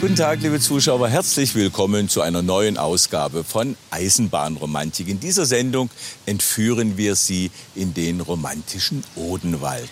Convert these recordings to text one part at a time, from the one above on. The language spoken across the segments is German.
Guten Tag, liebe Zuschauer. Herzlich willkommen zu einer neuen Ausgabe von Eisenbahnromantik. In dieser Sendung entführen wir Sie in den romantischen Odenwald.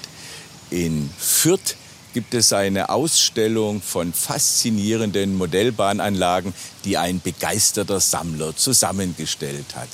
In Fürth gibt es eine Ausstellung von faszinierenden Modellbahnanlagen, die ein begeisterter Sammler zusammengestellt hat.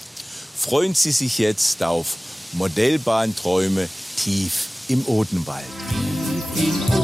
Freuen Sie sich jetzt auf Modellbahnträume tief im Odenwald. Tief im Odenwald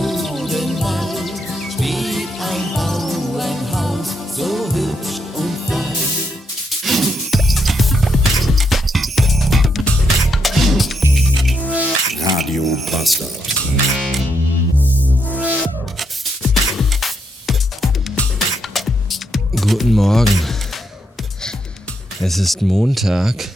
Es ist Montag,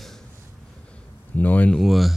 9 Uhr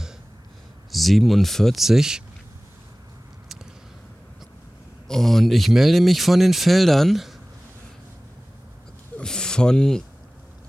47. Und ich melde mich von den Feldern von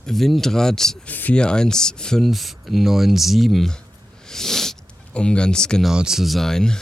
Windrad 41597, um ganz genau zu sein.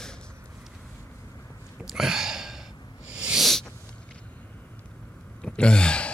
Äh.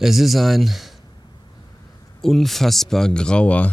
Es ist ein unfassbar grauer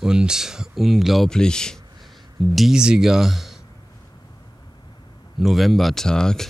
und unglaublich diesiger Novembertag.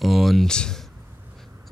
Und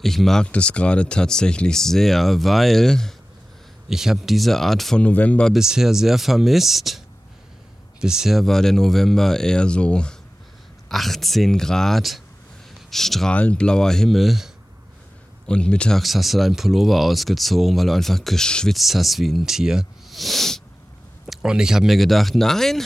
ich mag das gerade tatsächlich sehr, weil ich habe diese Art von November bisher sehr vermisst. Bisher war der November eher so 18 Grad, strahlend blauer Himmel und mittags hast du deinen Pullover ausgezogen, weil du einfach geschwitzt hast wie ein Tier. Und ich habe mir gedacht, nein,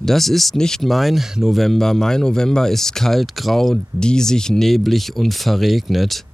das ist nicht mein November. Mein November ist kalt, grau, diesig, neblig und verregnet.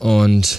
Und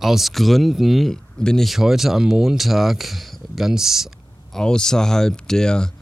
aus Gründen bin ich heute am Montag ganz außerhalb der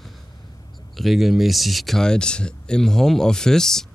Regelmäßigkeit im Homeoffice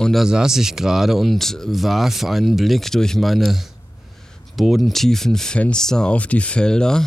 und da saß ich gerade und warf einen Blick durch meine bodentiefen Fenster auf die Felder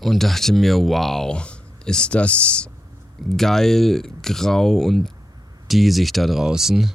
und dachte mir, wow, ist das geil, grau und diesig da draußen.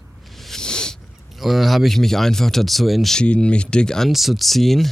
Und dann habe ich mich einfach dazu entschieden, mich dick anzuziehen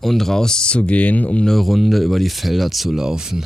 und rauszugehen, um eine Runde über die Felder zu laufen.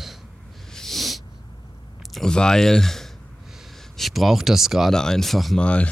Weil ich brauche das gerade einfach mal.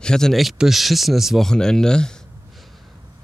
Ich hatte ein echt beschissenes Wochenende.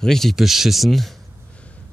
Richtig beschissen.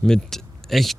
Mit echt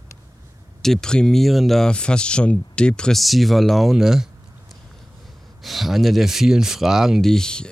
deprimierender, fast schon depressiver Laune. Eine der vielen Fragen, die ich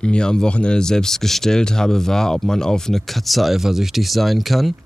mir am Wochenende selbst gestellt habe, war, ob man auf eine Katze eifersüchtig sein kann.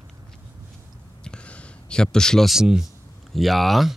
Ich habe beschlossen, ja.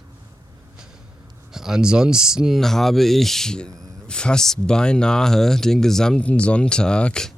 Ansonsten habe ich fast beinahe den gesamten Sonntag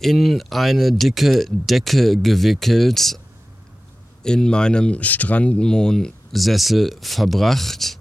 in eine dicke Decke gewickelt in meinem Strandmondsessel verbracht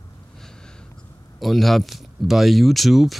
und habe bei YouTube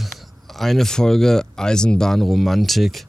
eine Folge Eisenbahnromantik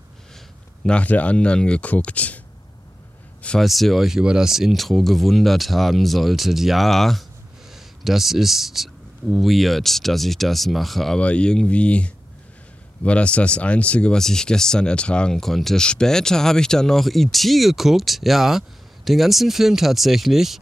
nach der anderen geguckt. Falls ihr euch über das Intro gewundert haben solltet, ja, das ist weird, dass ich das mache, aber irgendwie war das das Einzige, was ich gestern ertragen konnte. Später habe ich dann noch E.T. geguckt, ja, den ganzen Film tatsächlich,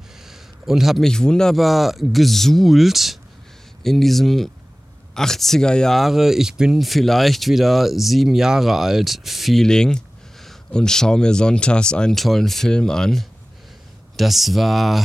und habe mich wunderbar gesuhlt in diesem 80er Jahre, ich bin vielleicht wieder sieben Jahre alt Feeling und schaue mir sonntags einen tollen Film an. Das war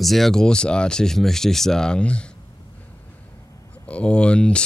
sehr großartig, möchte ich sagen. Und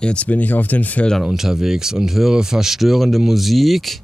jetzt bin ich auf den Feldern unterwegs und höre verstörende Musik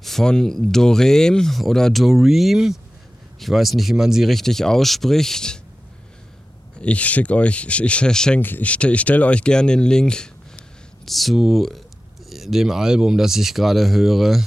von Dorem oder Doreem. Ich weiß nicht, wie man sie richtig ausspricht. Ich schicke euch, ich schenk, ich stelle stell euch gerne den Link zu dem Album, das ich gerade höre.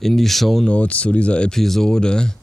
in die Show Notes zu dieser Episode.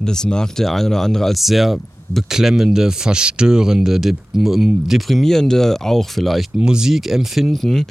Das mag der ein oder andere als sehr beklemmende, verstörende, deprimierende auch vielleicht Musik empfinden.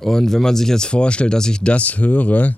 Und wenn man sich jetzt vorstellt, dass ich das höre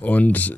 und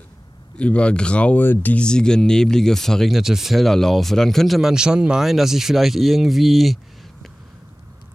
über graue, diesige, neblige, verregnete Felder laufe, dann könnte man schon meinen, dass ich vielleicht irgendwie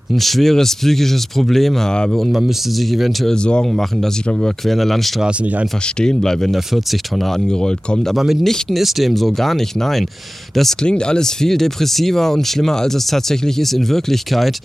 ein schweres psychisches Problem habe und man müsste sich eventuell Sorgen machen, dass ich beim Überqueren der Landstraße nicht einfach stehen bleibe, wenn der 40-Tonner angerollt kommt. Aber mitnichten ist dem so, gar nicht, nein. Das klingt alles viel depressiver und schlimmer, als es tatsächlich ist in Wirklichkeit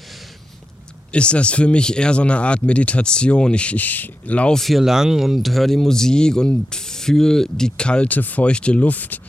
ist das für mich eher so eine Art Meditation. Ich, ich laufe hier lang und höre die Musik und fühle die kalte, feuchte Luft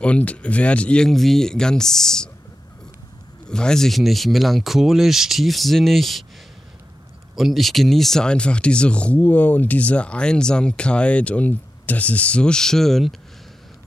und werde irgendwie ganz, weiß ich nicht, melancholisch, tiefsinnig. Und ich genieße einfach diese Ruhe und diese Einsamkeit und das ist so schön.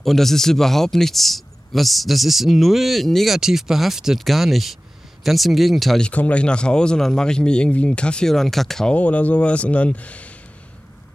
Und das ist überhaupt nichts, was, das ist null negativ behaftet, gar nicht. Ganz im Gegenteil, ich komme gleich nach Hause und dann mache ich mir irgendwie einen Kaffee oder einen Kakao oder sowas und dann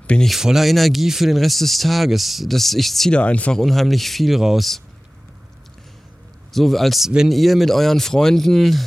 bin ich voller Energie für den Rest des Tages. Das, ich ziehe da einfach unheimlich viel raus. So als wenn ihr mit euren Freunden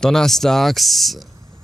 donnerstags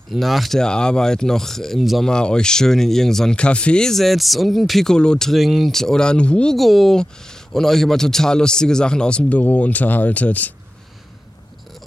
nach der Arbeit noch im Sommer euch schön in irgendeinen Café setzt und ein Piccolo trinkt oder ein Hugo und euch über total lustige Sachen aus dem Büro unterhaltet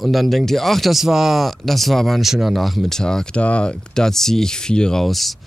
und dann denkt ihr, ach, das war, das war aber ein schöner Nachmittag, da, da ziehe ich viel raus.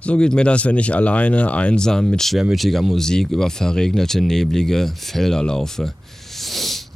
So geht mir das, wenn ich alleine, einsam mit schwermütiger Musik über verregnete, neblige Felder laufe.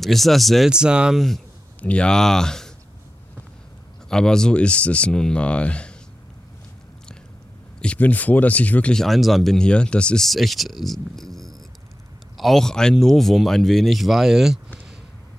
Ist das seltsam? Ja. Aber so ist es nun mal. Ich bin froh, dass ich wirklich einsam bin hier. Das ist echt auch ein Novum ein wenig, weil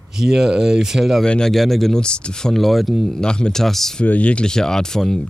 hier, äh, die Felder werden ja gerne genutzt von Leuten nachmittags für jegliche Art von,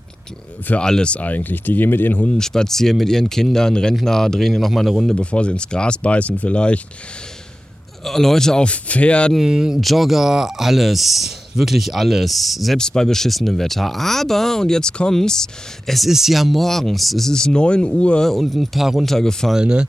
für alles eigentlich. Die gehen mit ihren Hunden spazieren, mit ihren Kindern, Rentner drehen hier nochmal eine Runde, bevor sie ins Gras beißen vielleicht. Leute auf Pferden, Jogger, alles. Wirklich alles. Selbst bei beschissenem Wetter. Aber, und jetzt kommt's, es ist ja morgens. Es ist 9 Uhr und ein paar runtergefallene.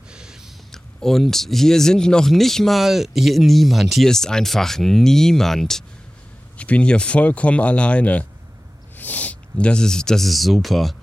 Und hier sind noch nicht mal, hier niemand, hier ist einfach niemand. Ich bin hier vollkommen alleine. Das ist, das ist super.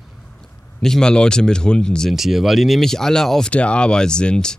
Nicht mal Leute mit Hunden sind hier, weil die nämlich alle auf der Arbeit sind.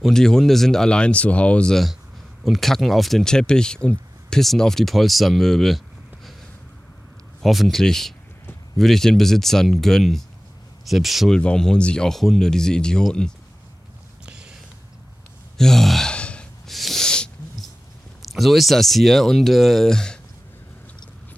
Und die Hunde sind allein zu Hause und kacken auf den Teppich und pissen auf die Polstermöbel. Hoffentlich würde ich den Besitzern gönnen. Selbst schuld, warum holen sich auch Hunde, diese Idioten? Ja. So ist das hier und äh,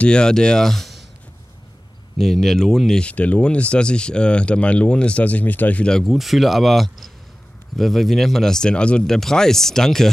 der, der, nee, der Lohn nicht. Der Lohn ist, dass ich, äh, mein Lohn ist, dass ich mich gleich wieder gut fühle, aber wie, wie nennt man das denn? Also der Preis, danke.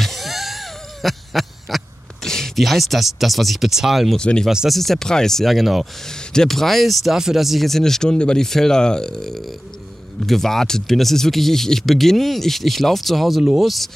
Wie heißt das, das, was ich bezahlen muss, wenn ich was? Das ist der Preis, ja genau. Der Preis dafür, dass ich jetzt eine Stunde über die Felder äh, gewartet bin. Das ist wirklich, ich, ich beginne, ich, ich laufe zu Hause los,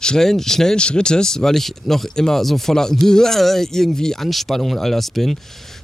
schnellen, schnellen Schrittes, weil ich noch immer so voller irgendwie Anspannung und all das bin.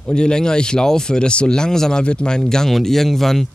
Und je länger ich laufe, desto langsamer wird mein Gang und irgendwann,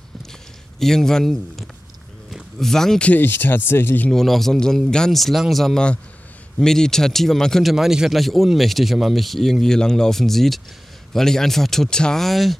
irgendwann wanke ich tatsächlich nur noch. So, so ein ganz langsamer, meditativer. Man könnte meinen, ich werde gleich ohnmächtig, wenn man mich irgendwie hier langlaufen sieht, weil ich einfach total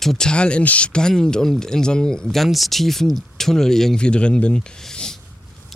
total entspannt und in so einem ganz tiefen Tunnel irgendwie drin bin.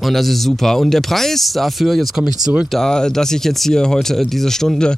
Und das ist super. Und der Preis dafür, jetzt komme ich zurück, da, dass ich jetzt hier heute diese Stunde,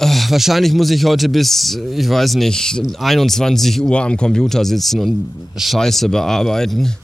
ach, wahrscheinlich muss ich heute bis, ich weiß nicht, 21 Uhr am Computer sitzen und Scheiße bearbeiten.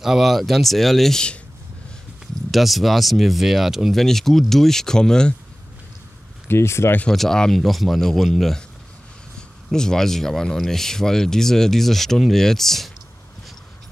Aber ganz ehrlich, das war es mir wert. Und wenn ich gut durchkomme, gehe ich vielleicht heute Abend noch mal eine Runde. Das weiß ich aber noch nicht, weil diese, diese Stunde jetzt,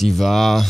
die war,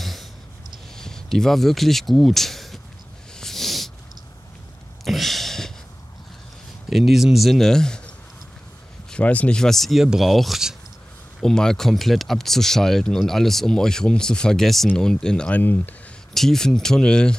die war wirklich gut. In diesem Sinne, ich weiß nicht, was ihr braucht, um mal komplett abzuschalten und alles um euch rum zu vergessen und in einen tiefen Tunnel,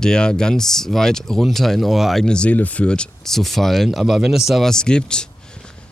der ganz weit runter in eure eigene Seele führt, zu fallen. Aber wenn es da was gibt,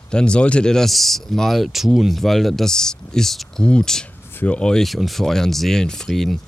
dann solltet ihr das mal tun, weil das ist gut für euch und für euren Seelenfrieden.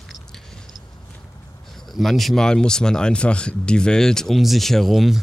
Manchmal muss man einfach die Welt um sich herum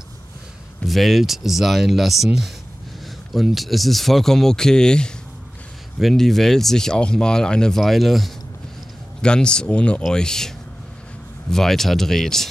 Welt sein lassen. Und es ist vollkommen okay, wenn die Welt sich auch mal eine Weile ganz ohne euch weiterdreht.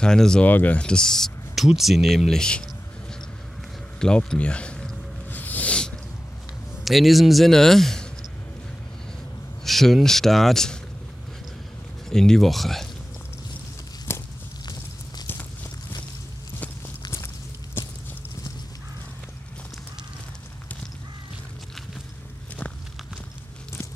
Keine Sorge, das tut sie nämlich. Glaubt mir. In diesem Sinne, schönen Start in die Woche.